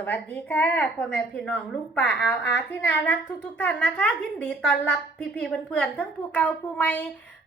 สวัสดีค่ะพ่อแม่พี่น้องลุงป่าอาวอาที่น่ารักทุกๆท่านนะคะ ยินดีต้อนรับพี่ๆเพื่อนๆทั้งผู้เก่าผู้ใหม่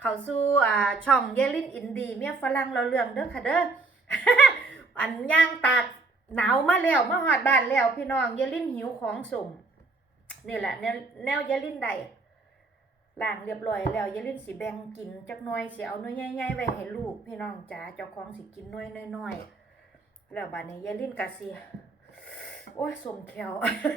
เข้าสู่อ่าช่องเยลินอินดีเมียฝรั่งเราเรื่องเด้อค่ะเด้อ อันย่างตากหนาวมาแล้วมาหอดบ้านแล้วพี่น้องเยลินหิวของส่งนี่แหละแนวแนวเยลินได้ล้างเรียบร้อยแล้วเยลินสิแบ่งกินจักหน่อยสิเอาหน่วยใหญ่ๆไว้ให้ลูกพี่น้องจ๋าเจ้าของสิกินน่วยน้อยๆแล้วบัดนี้เยลินก็สิ โอ้ยสมแขว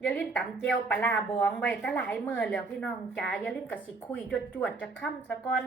อย่าลิ้นตำเจียวปลาบองไว้ตะหลายเมื้อแล้วพี่น้องจ๋าอย่าลิ้นกับสิคุยจวดๆจะค่ำซะก่อน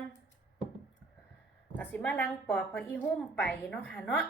ก็สิมานั่งปอกพออีหุ่มไปเนาะค่ะเนาะ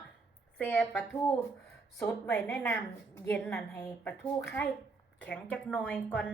เซปลาทูสดไว้ในน้ำเย็นนั่นให้ปลาทูไข่แข็งจักหน่อยก่อน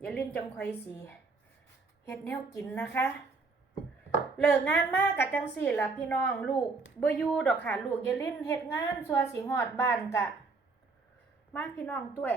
อย่าลิ้นจังค่อยสิเฮ็ดแนวกินนะคะ เลิกงานมากกับจังสี่ละพี่น้องลูกบ่อยู่ดอกค่ะลูกอย่าล่นเฮ็ดงานสัวสิฮอดบ้านกะ มาพี่น้องต้วย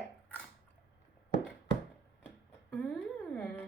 อืม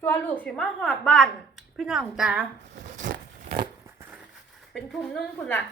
สัวลูกสิมาฮอดบ้าน พี่น้องจ้าเป็นทุ่มหนึงพุ่นละ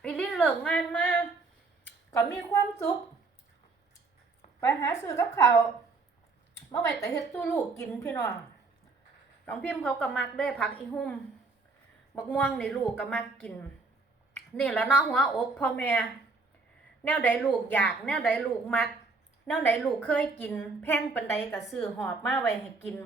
ไอ้ลิ้นเลิกงานมาก ก็มีความสุข ไปหาซื้อกับเขาเมื่อไหร่แต่เฮ็ดสู้ลูกกินพี่น้องน้องพิมพ์เขาก็มักได้ผักอีหุ่ม บักม่วงในลูกก็มักกิน นี่แล้วนาะหัวอกพ่อแม่ แนวใดลูกอยาก แนวใดลูกมัก แนวใดลูกเคยกิน แพงปันใดก็ซื้อหอบมาไว้ให้กิน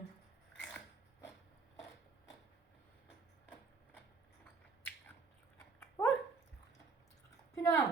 โอ๊ยพี่น้อง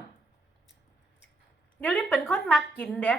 ยลลินเป็นคนมักกินเด้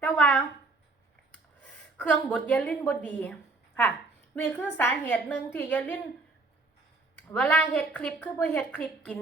แต่ว่า เครื่องบดยลลินบดดีค่ะนี่คือสาเหตุหนึ่งที่ยลลิน เวลาเฮ็ดคลิปคือพอเฮ็ดคลิปกิน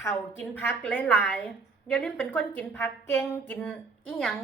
เข่ากินพักหลายๆยลลินเป็นคนกินพักเก่งกินอีหยัง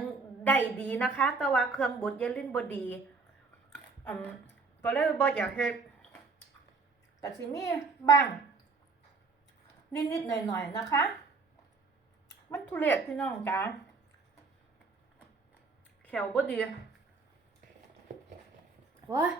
ได้ดีนะคะ แต่ว่าเครื่องบดยลลินบดดีอืมก็เลยบ่อยากเฮ็ดแต่สิมีบ้าง นิดๆหน่อยๆนะคะ มันทุเรศพี่น้องจ้าแขวบ่ดีโอ้ย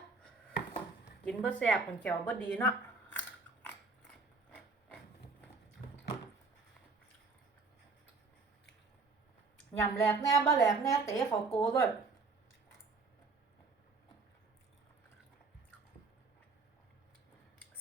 กินบ่แซ่บมันแขวบ่ดีเนาะ ยำแหลกแน่บ่แหลกแน่เตะเขาโกด้วย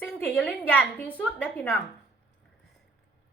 สิ่งที่ยลินยันที่สุดเด้อพี่น้อง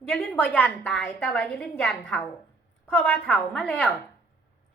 ยลินบ่ยันตาย แต่ว่ายลินยันเถาเพราะว่าเถามาแล้ว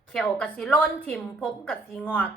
เขียวกับสิโลนถิ่มผมกับสิงอก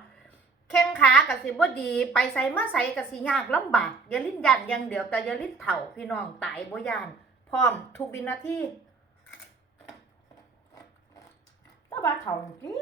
แข้งขากับสิบ่ดีไปใส่มาใส่กับสิยากลำบากยลินยันย่างเดียวแต่ยลินเถาพี่น้องตายบ่ยันพร้อมทุกวินาที แต่ว่าเถาจริง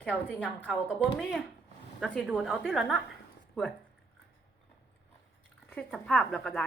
เขียวสิยำเขากับบ่มีก็สิดูดเอาติละเนาะเว้ยคิดสภาพแล้วก็ได้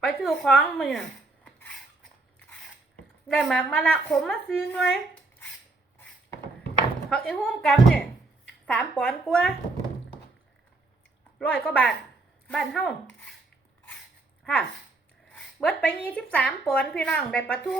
ไปถือของมือได้มากมาละขมมาซีนไว้ เขาไอ้หุ้มกำเนี่ยสามปอนด์กว่าร้อยกว่าบาทบ้านเฮาค่ะ เบิดไปยี่สิบสามปอนด์พี่น้องได้ปลาทู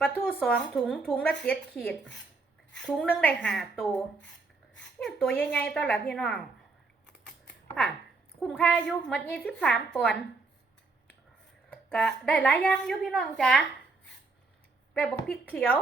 ปลาทูสองถุงถุงละเจ็ดขีด ถุงหนึงได้หาตัวเนี่ยตัวใหญ่ๆตัวละพี่น้อง ค่ะ คุ้มค่าอยู่หมดยี่สิบสามปอนด์ก็ได้หลายอย่างอยู่พี่น้องจ้าได้บักพริกเขียว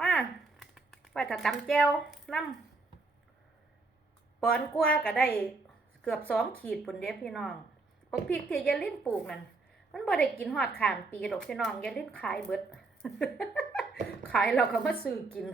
มาไปถ้าตำแจวน้ำปอนด์กว่าก็ได้เกือบสองขีดปุ่นเด้พี่น้องบักพริกที่ยาลิ้นปลูกนั่นมันบ่ได้กินหอดขามปีดอกพี่น้องย่าเล่นขายเบิด ขายเราก็มาซื้อกิน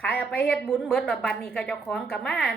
ขายเอาไปเฮ็ดบุญเบิดและบัดนี้ก็เจ้าของก็มาน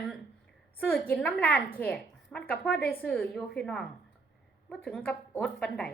ซื้อกินน้ำลานแขกมันก็พอได้ซื้ออยู่พี่น้องบ่ถึงกับอดปานใด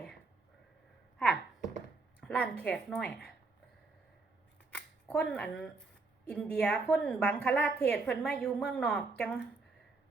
ค่ะร้านแขกน้อย คนอันอินเดียคนบังคลาเทศเพิ่นมาอยู่เมืองนอกจัง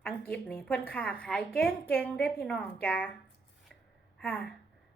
อังกฤษนี่เพิ่นค้าขายเก่งๆเด้พี่น้องจ้าค่ะ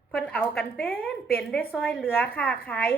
เพิ่นเอากันเป็นเป็นได้ซอยเหลือค่าขาย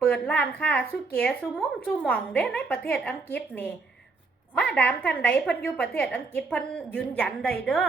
เปิดร้านค้าสุเกะสุมุมสุหม่องเด้ในประเทศอังกฤษนี่ มาดามท่านใดเพิ่นอยู่ประเทศอังกฤษเพิ่นยืนยันได้เด้อ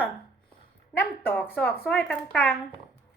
น้ำตอกซอกซอยต่าง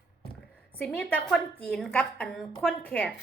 ๆ สิมีแต่คนจีนกับอันคนแขก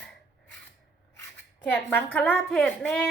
แขกบังคลาเทศแน่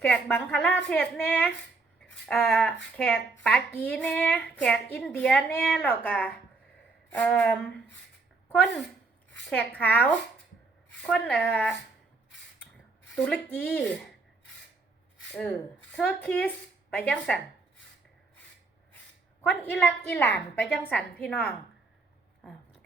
แขกบังคลาเทศแน่เอ่อแขกปากีแน่แขกอินเดียแน่แล้วก็เอ่อคนแขกขาว คนเอ่อตุรกีเออเทอร์คิสไปจังสันคนอิรักอิหร่านไปจังสันพี่น้อง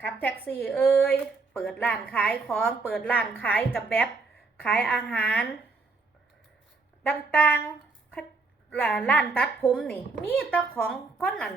ขับแท็กซี่เอ้ย เปิดร้านขายของ เปิดร้านขายกับแบบขายอาหารต่างๆคัดร้านตัดผมนี่ มีแต่ของคนอัน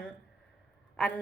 อัน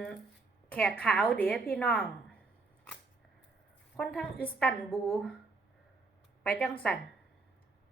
แขกขาวเดี๋ยวพี่น้อง คนทั้งอิสตันบูลไปจังสัน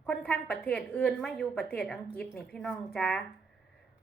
คนทั้งประเทศอื่นมาอยู่ประเทศอังกฤษนี่พี่น้องจ้า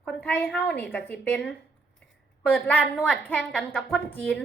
คนไทยเฮ้านี่ก็สิเป็น เปิดร้านนวดแข่งกันกับคนจีน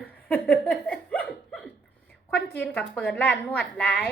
คนจีนกับเปิดร้านนวดหลาย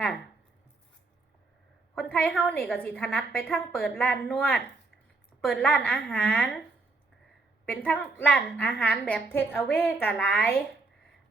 ฮะคนไทยเฮานี่ก็สิถนัดไปทั้งเปิดร้านนวด เปิดร้านอาหาร เป็นทั้งร้านอาหารแบบเทคเอา a y ก็หลาย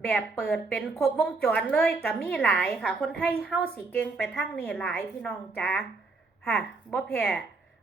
แบบเปิดเป็นครบวงจรเลยก็มีหลายค่ะ คนไทยเฮาสิเก่งไปทั้งนี่หลายพี่น้องจ้าค่ะบ่แพ้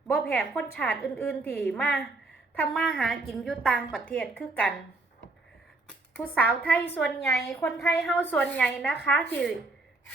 บ่แพ้คนชาติอื่นๆที่มาทำมาหากินอยู่ต่างประเทศคือกัน ผู้สาวไทยส่วนใหญ่ คนไทยเฮาส่วนใหญ่นะคะที่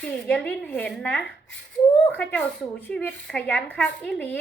ที่ยายลินเห็นนะอู้เขาเจ้าสู่ชีวิตขยันคักอีหลี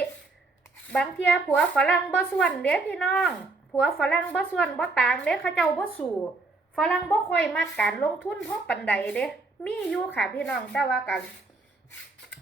บางเทียผัวฝรั่งบ่ส่วนเด้พี่น้องผัวฝรั่งบ่ส่วนบ่ต่างเด้เขาเจ้าบ่สู่ฝรั่งบ่ค่อยมากการลงทุนเพราะปันใดเด้มีอยู่ค่ะพี่น้องแต่ว่ากัน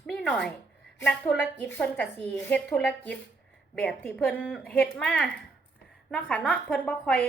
มีหน่อย นักธุรกิจเพิ่นกสิเฮ็ดธุรกิจ แบบที่เพิ่นเฮ็ดมาเนาะค่ะเนาะเพิ่นบ่ค่อย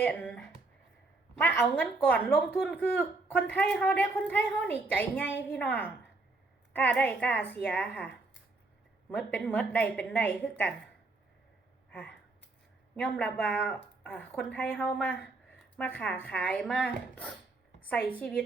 มาเอาเงินก่อนลงทุนคือคนไทยเฮาเด้คนไทยเฮานี่ใจใหญ่พี่น้องกล้าได้กล้าเสียค่ะเมดเป็นเมดได้เป็นได้คือกันค่ะย่อมรับว่าคนไทยเฮามา มาขาขายมาใส่ชีวิต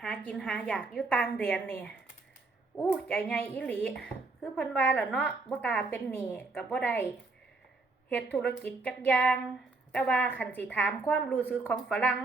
หากินหาอยากอยู่ต่างแดนนี่อู้ใจใหญ่อีหลี คือพิ่นวาแหละเนาะบ่กล้าเป็นหนี้กับบ่ได้เฮ็ดธุรกิจจักอย่าง แต่ว่าคันสิถามความรู้สึกของฝรั่ง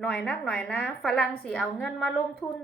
หน่อยนักหน่อยนะ ฝรั่งสิเอาเงินมาลงทุน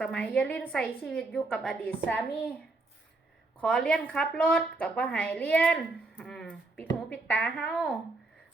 สมัยยายลินใส่ชีวิตอยู่กับอดีตสามี ขอเรียนขับรถกับบ่ให้เรียนปิดหูปิดตาเฮา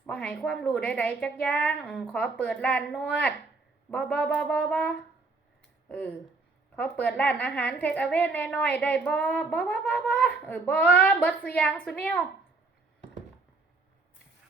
บ่ให้ความรู้ใดๆจักย่างขอเปิดร้านนวดบ่บ่บ่บ่บ่เออขอเปิดร้านอาหารเทคเอา a y น้อยๆได้บ่บ่บ่บ่บ่เออบ่เบิดสุยางสุเนียว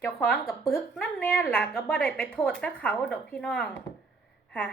เจ้าของกับปึกน้ำแน่ล่ะก็บ่ได้ไปโทษแต่เขาดอกพี่น้องค่ะ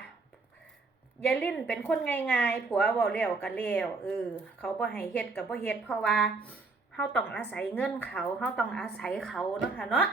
ยายลิ่นเป็นคนง่ายๆผัวเว้าแล้วก็แล้วเออเขาบ่ให้เฮ็ดก็บ่เฮ็ดเพราะว่าเฮาต้องอาศัยเงินเขาเฮาต้องอาศัยเขาเนาะค่ะเนาะ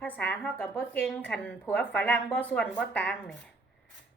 ภาษาเฮากับบ่เก่งคันผัวฝรั่งบ่ส่วนบ่ต่างนี่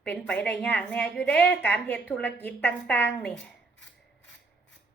เป็นไปได้ยากแน่อยู่เด้การเฮ็ดธุรกิจต่างๆนี่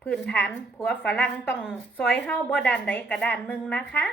พื้นฐานผัวฝรั่งต้องซอยเฮาบ่ด้านใดก็ด้านหนึ่งนะคะ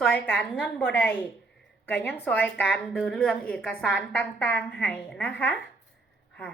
ซอยการเงินบ่ได้ก็ยังซอยการเดินเรื่องเอกสารต่างๆให้นะคะค่ะ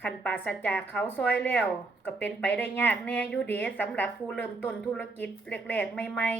คันปราศจากเขาซอยแล้ว ก็เป็นไปได้ยากแน่อยู่เด้สำหรับผู้เริ่มต้นธุรกิจแรกๆใหม่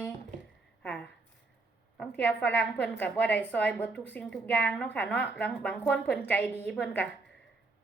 ๆค่ะบางเทียฝรั่งเพิ่นกับว่าได้ซอยเบิดทุกสิ่งทุกอย่างเนาะค่ะเนาะบางบางคนเพิ่นใจดีเพิ่นก็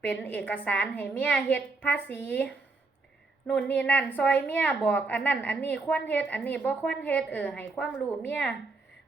เป็นเอกสารให้เมียเฮ็ดภาษี นู่นนี่นั่นซอยเมียบอกอันนั้นอันนี้ควรเฮ็ดอันนี้บ่ควรเฮ็ดเออให้ความรู้เมีย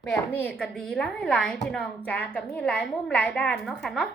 แบบนี้ก็ดีหลายหลายๆพี่น้องจ๋าก็มีหลายมุมหลายด้านเนาะค่ะเนาะ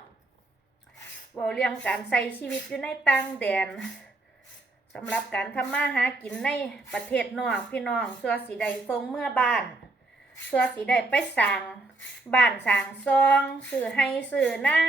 เว้าเรื่องการใช้ชีวิตอยู่ในต่างแดนสำหรับการทำมาหากินในประเทศนอกพี่น้องเพื่อสิได้ส่งเมื่อบ้านเพื่อสิได้ไปสร้างบ้านสร้างซองซื้อให้ซื้อหน้า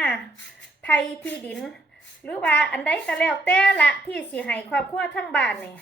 ไทยที่ดิน หรือว่าอันใดก็แล้วแต่ละที่สิให้ครอบครัวทั้งบ้านนี่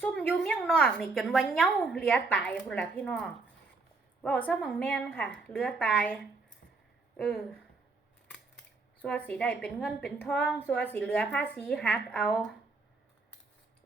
ซุ่มอยู่เมียงนอกนี่จนวันเหย้าเหลือตายพุ่นละพี่น้องว่าซะมังแม่นค่ะเหลือตายเออสัวสิได้เป็นเงินเป็นทองสัวสิเหลือภาษีหักเอา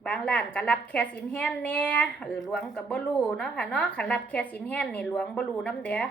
บางร้านก็รับแค่สินแห้นแน่เออหลวงกับบ่รู้เนาะค่ะเนาะคันรับแค่สินแห้นนี่หลวงบ่รู้น้ำเด้อ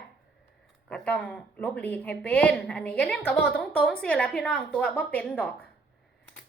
ก็ต้องลบหลีกให้เป็น อันนี้อย่าเล่นกับบ่ตรงๆสิล่ะพี่น้องตัวบ่เป็นดอก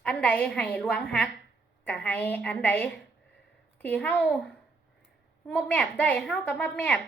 อันใดให้ลวงหักก็ให้อันใด ที่เฮามบแมบได้เฮากับมาแมบ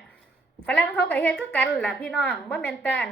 ฝรั่งเขาก็เฮ็ดคือกันล่ะพี่น้องบ่แม่นแต่อัน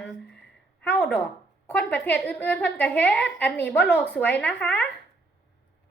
เฮาดอก คนประเทศอื่นๆเพิ่นก็เฮ็ดอันนี้บ่โลกสวยนะคะ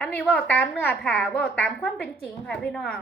อันนี้ว้าตามเนื้อผ้าว้าตามความเป็นจริงค่ะพี่น้อง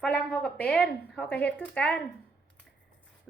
ฝรั่งเขาก็เป็น เขาก็เฮ็ดคือกัน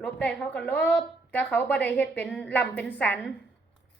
ลบได้เขาก็ลบ แต่เขาบ่ได้เฮ็ดเป็นลำเป็นสัน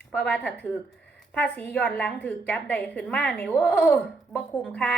เพราะว่าถ้าถือภาษีย้อนหลังถือจับได้ขึ้นมาเนี่ยโอ้บ่คุ้มค่า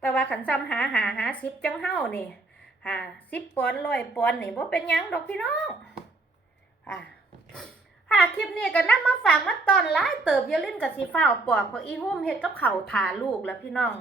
แต่ว่าขันซ้ำหาหาหาสิบจังเฮ้านี่หาสิบปอนร้อยปอนนี่บ่เป็นยังดอกพี่น้องอ่าค่ะคลิปนี้ก็นำมาฝากมาตอนหลายเติบอย่าลืมกับสีฟ้าปอกเพราะอีหุ่มเฮ็ดกับข้าวทาลูกแล้วพี่น้อง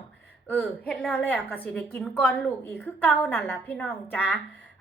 เออเฮ็ดแล้วแล้วก็สิได้กินก่อนลูกอีกคือเก่านั่นล่ะพี่น้องจ้า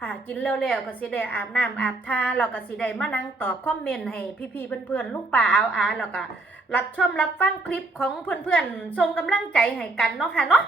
ค่ะกินแล้วแล้วก็สิได้อาบน้ำอาบท่าแล้วก็สิได้มานั่งตอบคอมเมนต์ให้พี่ๆเพื่อนๆลุงป้าเอาอาแล้วก็รับชมรับฟังคลิปของเพื่อนๆส่งกำลังใจให้กันเนาะค่ะเนาะ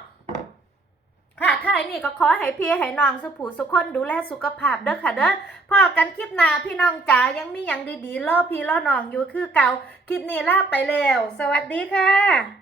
ค่ะท้ายนี่ก็ขอให้พี่ให้น้องสุผูสุขคนดูแลสุขภาพเด้อค่ะเด้อพอกันคลิปหน้าพี่น้องจ๋ายังมีอย่างดีๆล่อพี่ล่อน้องอยู่คือเก่าคลิปนี้ลาไปแล้ว สวัสดีค่ะ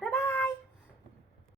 บ๊ายบาย